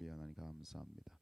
예, 하나님 감사합니다.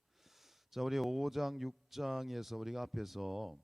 자, 우리 5장 6장에서 우리가 앞에서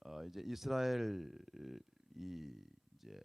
어, 이제 이스라엘 이 이제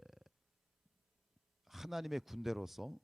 하나님의 군대로서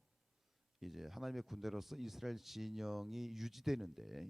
이제 하나님의 군대로서 이스라엘 진영이 유지되는데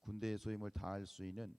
군대의 소임을 다할 수 있는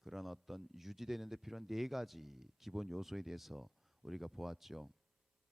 그런 어떤 유지되는데 필요한 네 가지 기본 요소에 대해서 우리가 보았죠.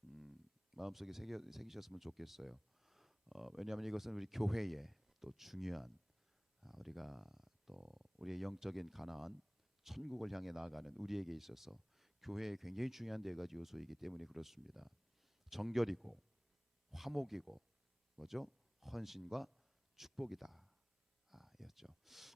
음, 마음속에 새겨, 새기셨으면 좋겠어요. 어, 왜냐하면 이것은 우리 교회에 또 중요한 아, 우리가 또 우리의 영적인 가나안 천국을 향해 나아가는 우리에게 있어서 교회에 굉장히 중요한 네 가지 요소이기 때문에 그렇습니다. 정결이고 화목이고 뭐죠? 헌신과 축복이다. 아, 였죠.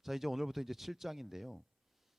자, 이제 오늘부터 이제 7장인데요.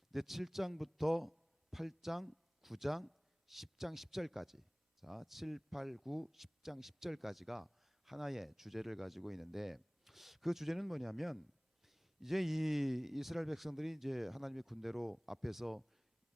근데 7장부터 8장, 9장, 10장, 10절까지. 자, 7, 8, 9, 10장, 10절까지가 하나의 주제를 가지고 있는데 그 주제는 뭐냐면 이제 이 이스라엘 백성들이 이제 하나님의 군대로 앞에서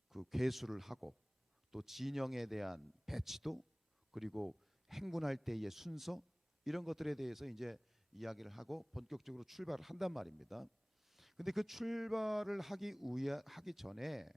그 계수를 하고 또 진영에 대한 배치도 그리고 행군할 때의 순서 이런 것들에 대해서 이제 이야기를 하고 본격적으로 출발을 한단 말입니다. 근데 그 출발을 하기 위하, 하기 전에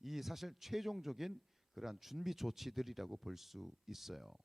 이 사실 최종적인 그러한 준비 조치들이라고 볼 수 있어요.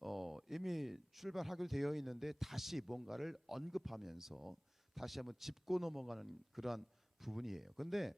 어, 이미 출발하기로 되어 있는데 다시 뭔가를 언급하면서 다시 한번 짚고 넘어가는 그러한 부분이에요. 근데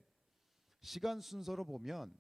시간 순서로 보면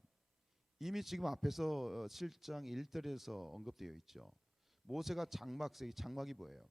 이미 지금 앞에서 7장 1절에서 언급되어 있죠. 모세가 장막 세기 장막이 뭐예요?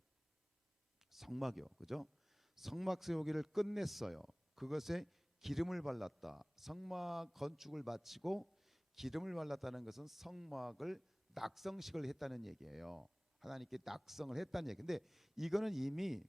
성막이요. 그죠? 성막 세우기를 끝냈어요. 그것에 기름을 발랐다. 성막 건축을 마치고 기름을 발랐다는 것은 성막을 낙성식을 했다는 얘기예요. 하나님께 낙성을 했다는 얘기. 근데 이거는 이미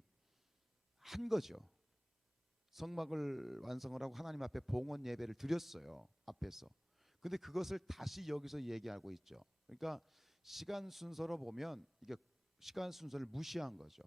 한 거죠. 성막을 완성을 하고 하나님 앞에 봉헌 예배를 드렸어요. 앞에서. 근데 그것을 다시 여기서 얘기하고 있죠. 그러니까 시간 순서로 보면 이게 시간 순서를 무시한 거죠.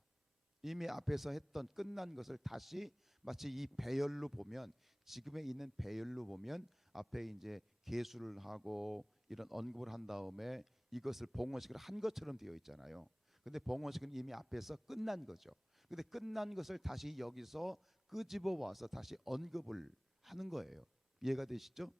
이미 앞에서 했던 끝난 것을 다시 마치 이 배열로 보면 지금에 있는 배열로 보면 앞에 이제 개수를 하고 이런 언급을 한 다음에 이것을 봉헌식을 한 것처럼 되어 있잖아요. 근데 봉헌식은 이미 앞에서 끝난 거죠. 근데 끝난 것을 다시 여기서 끄집어 와서 다시 언급을 하는 거예요. 이해가 되시죠?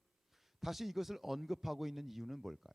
다시 이것을 언급하고 있는 이유는 뭘까요?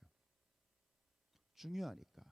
중요하니까.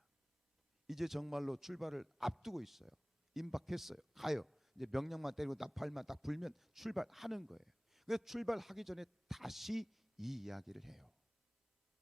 이제 정말로 출발을 앞두고 있어요. 임박했어요. 가요. 이제 명령만 때리고 나팔만 딱 불면 출발하는 거예요. 그래서 출발하기 전에 다시 이 이야기를 해요.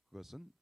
그것은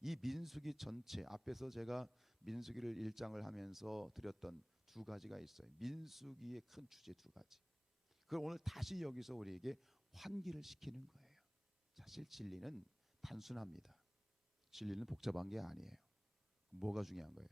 이 민수기 전체 앞에서 제가 민수기를 일장을 하면서 드렸던 두 가지가 있어요. 민수기의 큰 주제 두 가지. 그걸 오늘 다시 여기서 우리에게 환기를 시키는 거예요. 사실 진리는 단순합니다. 진리는 복잡한 게 아니에요. 뭐가 중요한 거예요?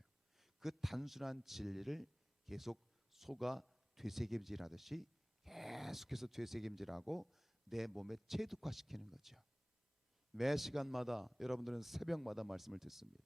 그 단순한 진리를 계속 속아 되새김질하듯이 계속해서 되새김질하고 내 몸에 체득화시키는 거죠. 매 시간마다 여러분들은 새벽마다 말씀을 듣습니다.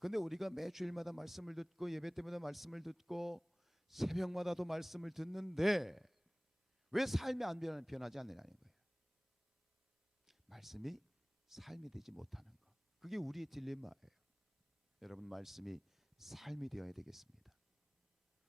근데 우리가 매 주일마다 말씀을 듣고 예배 때마다 말씀을 듣고 새벽마다도 말씀을 듣는데 왜 삶이 안 변하지 않느냐는 거예요. 말씀이 삶이 되지 못하는 거. 그게 우리의 딜레마예요. 여러분 말씀이 삶이 되어야 되겠습니다.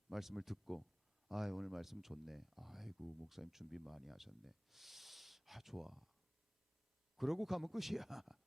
말씀을 듣고 아 오늘 말씀 좋네. 아이고 목사님 준비 많이 하셨네. 아 좋아. 그러고 가면 끝이야.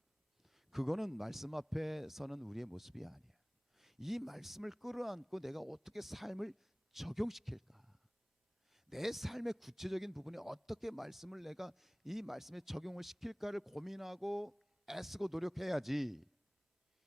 그거는 말씀 앞에 서는 우리의 모습이 아니야. 이 말씀을 끌어안고 내가 어떻게 삶을 적용시킬까? 내 삶의 구체적인 부분에 어떻게 말씀을 내가 이 말씀에 적용을 시킬까를 고민하고 애쓰고 노력해야지.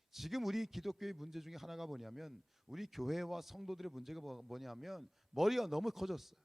지금 우리 기독교의 문제 중에 하나가 뭐냐면 우리 교회와 성도들의 문제가 뭐- 뭐냐면 머리가 너무 커졌어.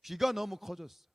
귀가 너무 커졌어.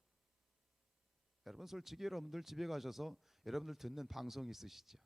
여러분 솔직히 여러분들 집에 가셔서 여러분들 듣는 방송 있으시죠?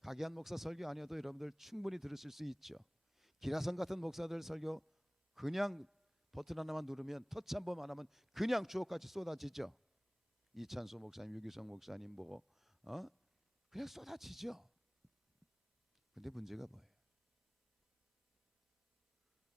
가기한 목사 설교 아니어도 여러분들 충분히 들으실 수 있죠. 기라성 같은 목사들 설교 그냥 버튼 하나만 누르면 터치 한 번만 하면 그냥 주옥같이 쏟아지죠. 이찬수 목사님, 유기성 목사님 뭐 어? 그냥 쏟아지죠. 근데 문제가 뭐예요?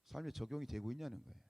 삶에 적용이 되고 있냐는 거예요.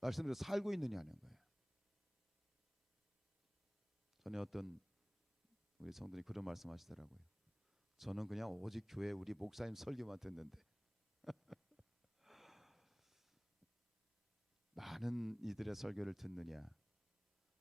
말씀대로 살고 있느냐는 거예요. 전에 어떤 우리 성도님 그런 말씀하시더라고요. 저는 그냥 오직 교회 우리 목사님 설교만 듣는데 많은 이들의 설교를 듣느냐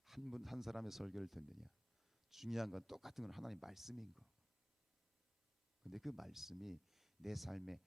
한분한 사람의 설교를 듣느냐 중요한 건 똑같은 건 하나님 말씀인 거. 근데 그 말씀이 내 삶에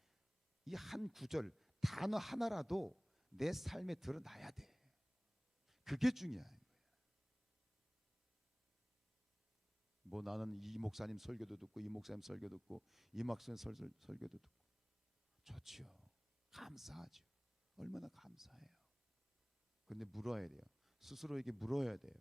이 한 구절 단어 하나라도 내 삶에 드러나야 돼. 그게 중요한 뭐 나는 이 목사님 설교도 듣고 이 목사님 설교 듣고 이 목사님 설, 설, 설교도 듣고 좋지요. 감사하죠. 얼마나 감사해요. 근데 물어야 돼요. 스스로에게 물어야 돼요.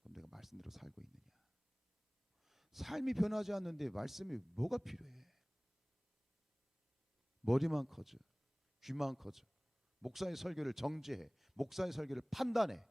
그럼 내가 말씀대로 살고 있느냐? 삶이 변하지 않는데 말씀이 뭐가 필요해? 머리만 커져, 귀만 커져. 목사의 설교를 정죄해, 목사의 설교를 판단해.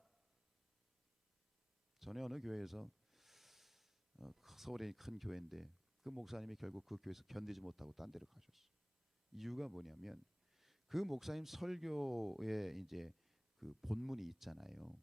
전에 어느 교회에서 어, 서울에 큰 교회인데 그 목사님이 결국 그 교회에서 견디지 못하고 딴 데로 가셨어. 이유가 뭐냐면 그 목사님 설교에 이제 그 본문이 있잖아요.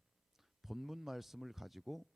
본문 말씀을 가지고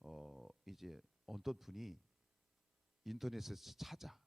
어 이제 어떤 분이 인터넷에서 찾아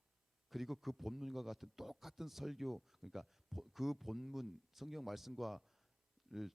그리고 그 본문과 같은 똑같은 설교 그러니까 보- 그 본문 성경 말씀과를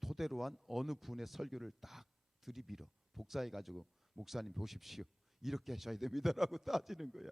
토대로 한 어느 분의 설교를 딱 들이밀어 복사해 가지고 목사님 보십시오 이렇게 하셔야 됩니다라고 따지는 거야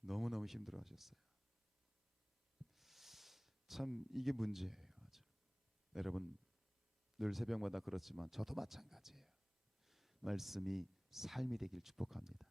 너무 너무 힘들어 하셨어요 참 이게 문제예요 아주. 여러분 늘 새벽마다 그렇지만 저도 마찬가지예요 말씀이 삶이 되길 축복합니다.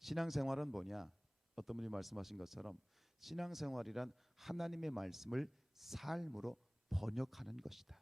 신앙생활은 뭐냐? 어떤 분이 말씀하신 것처럼 신앙생활이란 하나님의 말씀을 삶으로 번역하는 것이다.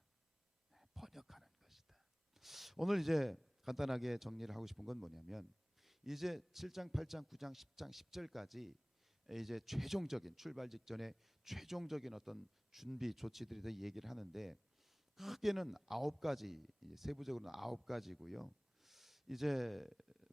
네, 번역하는 것이다. 오늘 이제 간단하게 정리를 하고 싶은 건 뭐냐면 이제 7장, 8장, 9장, 10장, 10절까지 이제 최종적인 출발 직전에 최종적인 어떤 준비 조치들에 대해 얘기를 하는데 크게는 아홉 가지 세부적으로는 아홉 가지고요. 이제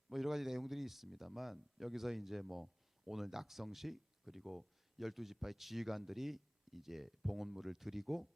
뭐 여러 가지 내용들이 있습니다만 여기서 이제 뭐 오늘 낙성식 그리고 열두 지파의 지휘관들이 이제 봉헌물을 드리고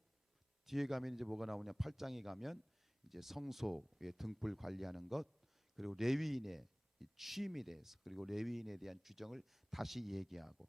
뒤에 가면 이제 뭐가 나오냐 팔장에 가면 이제 성소의 등불 관리하는 것 그리고 레위인의 이 취임에 대해서 그리고 레위인에 대한 규정을 다시 얘기하고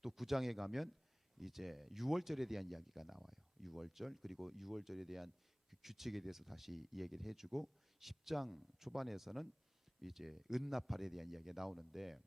또 구장에 가면 이제 유월절에 대한 이야기가 나와요. 유월절 그리고 유월절에 대한 그 규칙에 대해서 다시 얘기를 해주고 10장 초반에서는 이제 은나팔에 대한 이야기가 나오는데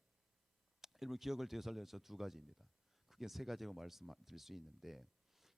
여러분 기억을 되살려서 두 가지입니다. 크게 세 가지로 말씀드릴 수 있는데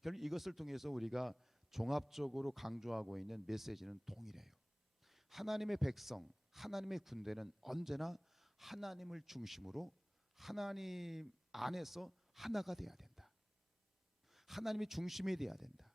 결국 이것을 통해서 우리가 종합적으로 강조하고 있는 메시지는 동일해요. 하나님의 백성, 하나님의 군대는 언제나 하나님을 중심으로 하나님 안에서 하나가 돼야 된다. 하나님이 중심이 돼야 된다.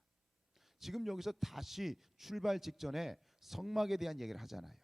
지금 여기서 다시 출발 직전에 성막에 대한 얘기를 하잖아요.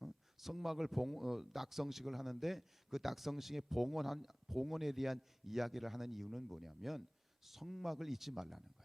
어? 성막을 봉, 어, 낙성식을 하는데 그 낙성식의 봉헌한 봉헌에 대한 이야기를 하는 이유는 뭐냐면 성막을 잊지 말라는 거예요.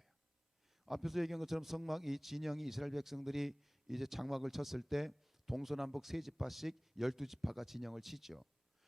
앞에서 얘기한 것처럼 성막 이 진영이 이스라엘 백성들이 이제 장막을 쳤을 때 동서남북 세 지파씩 열두 지파가 진영을 치죠.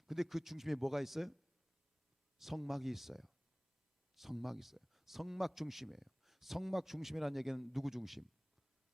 근데 그 중심에 뭐가 있어요? 성막이 있어요. 성막이 있어요. 성막 중심이에요. 성막 중심이라는 얘기는 누구 중심?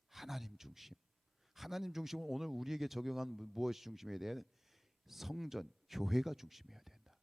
하나님 중심. 하나님 중심은 오늘 우리에게 적용한 무- 무엇이 중심이어야 돼? 성전, 교회가 중심이어야 된다.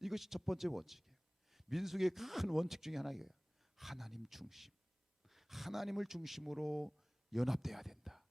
이것이 첫 번째 원칙이에요. 민숙의 큰 원칙 중에 하나예요. 하나님 중심. 하나님을 중심으로 연합돼야 된다.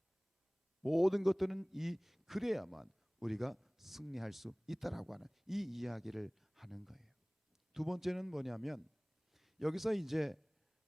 모든 것들은 이 그래야만 우리가 승리할 수 있다라고 하는 이 이야기를 하는 거예요. 두 번째는 뭐냐면 여기서 이제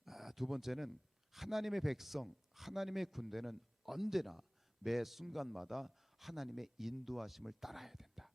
아, 두 번째는 하나님의 백성, 하나님의 군대는 언제나 매 순간마다 하나님의 인도하심을 따라야 된다.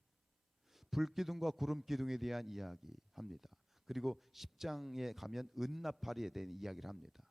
불기둥과 구름 기둥에 대한 이야기합니다. 그리고 10장에 가면 은나팔이에 대한 이야기를 합니다.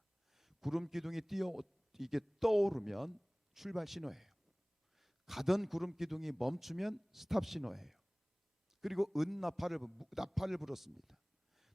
구름 기둥이 뛰어 이게 떠오르면 출발 신호예요. 가던 구름 기둥이 멈추면 스탑 신호예요. 그리고 은 나팔을 부- 나팔을 불었습니다.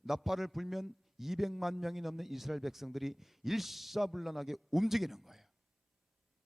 나팔을 불면 200만 명이 넘는 이스라엘 백성들이 일사불란하게 움직이는 거예요.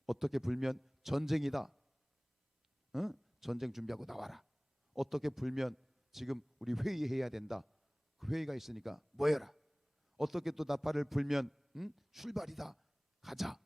어떻게 불면 전쟁이다. 응? 전쟁 준비하고 나와라. 어떻게 불면 지금 우리 회의해야 된다. 그 회의가 있으니까 모여라. 어떻게 또 나팔을 불면 응? 출발이다. 가자.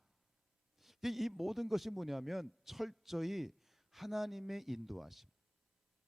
이- 이 모든 것이 뭐냐면 철저히 하나님의 인도하심.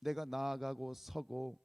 내가 나아가고 서고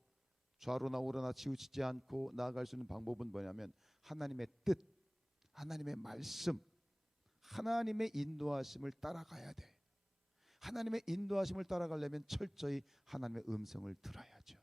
좌로나 우로나 치우치지 않고 나아갈 수 있는 방법은 뭐냐면 하나님의 뜻, 하나님의 말씀, 하나님의 인도하심을 따라가야 돼. 하나님의 인도하심을 따라가려면 철저히 하나님의 음성을 들어야죠.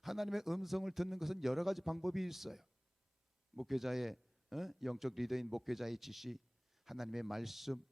하나님의 음성을 듣는 것은 여러 가지 방법이 있어요. 목회자의 어? 영적 리더인 목회자의 지시, 하나님의 말씀,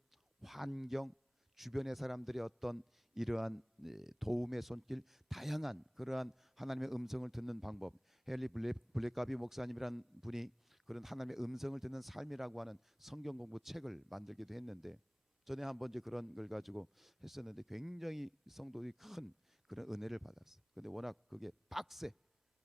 환경, 주변의 사람들의 어떤 이러한 예, 도움의 손길, 다양한 그러한 하나님의 음성을 듣는 방법. 헨리 블랙, 블랙가비 목사님이란 분이 그런 하나님의 음성을 듣는 삶이라고 하는 성경 공부 책을 만들기도 했는데 전에 한번 이제 그런 걸 가지고 했었는데 굉장히 성도들이 큰 그런 은혜를 받았어요. 근데 워낙 그게 빡세.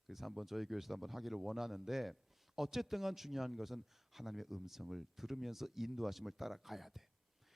그래서 한번 저희 교회에서 한번 하기를 원하는데 어쨌든 간 중요한 것은 하나님의 음성을 들으면서 인도하심을 따라가야 돼.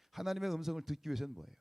하나님의 음성을 듣기 위해서는 뭐예요?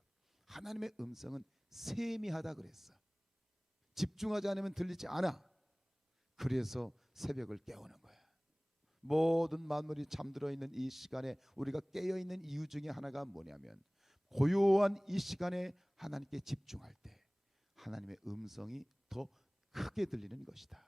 하나님의 음성은 세미하다 그랬어. 집중하지 않으면 들리지 않아. 그래서 새벽을 깨우는 거야. 모든 만물이 잠들어 있는 이 시간에 우리가 깨어 있는 이유 중에 하나가 뭐냐면 고요한 이 시간에 하나님께 집중할 때 하나님의 음성이 더 크게 들리는 것이다.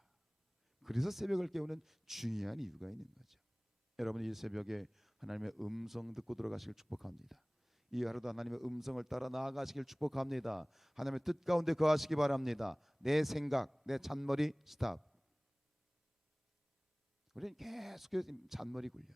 그래서 새벽을 깨우는 중요한 이유가 있는 거죠. 여러분 이 새벽에 하나님의 음성 듣고 들어가시길 축복합니다. 이 하루도 하나님의 음성을 따라 나아가시길 축복합니다. 하나님의 뜻 가운데 거하시기 바랍니다. 내 생각, 내 잔머리 스탑. 우리는 계속해서 잔머리 굴려.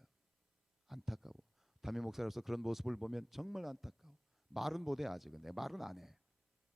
안타까워. 담임 목사로서 그런 모습을 보면 정말 안타까워. 말은 못해 아직은. 내 말은 안 해.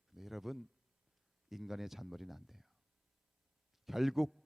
근데 여러분 인간의 잔머리는 안 돼요. 결국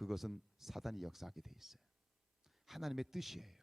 그것은 사단이 역사하게 돼 있어요. 하나님의 뜻이에요.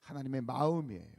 하나님의 마음이에요.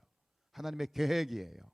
하나님의 계획이에요.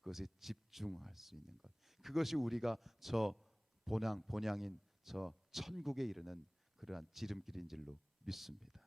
그것에 집중할 수 있는 것. 그것이 우리가 저 본향 본향인 저 천국에 이르는 그러한 지름길인 줄로 믿습니다.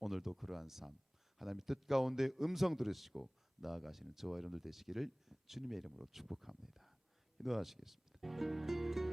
오늘도 그러한 삶 하나님의 뜻 가운데 음성 들으시고 나아가시는 저와 여러분들 되시기를 주님의 이름으로 축복합니다. 기도하시겠습니다.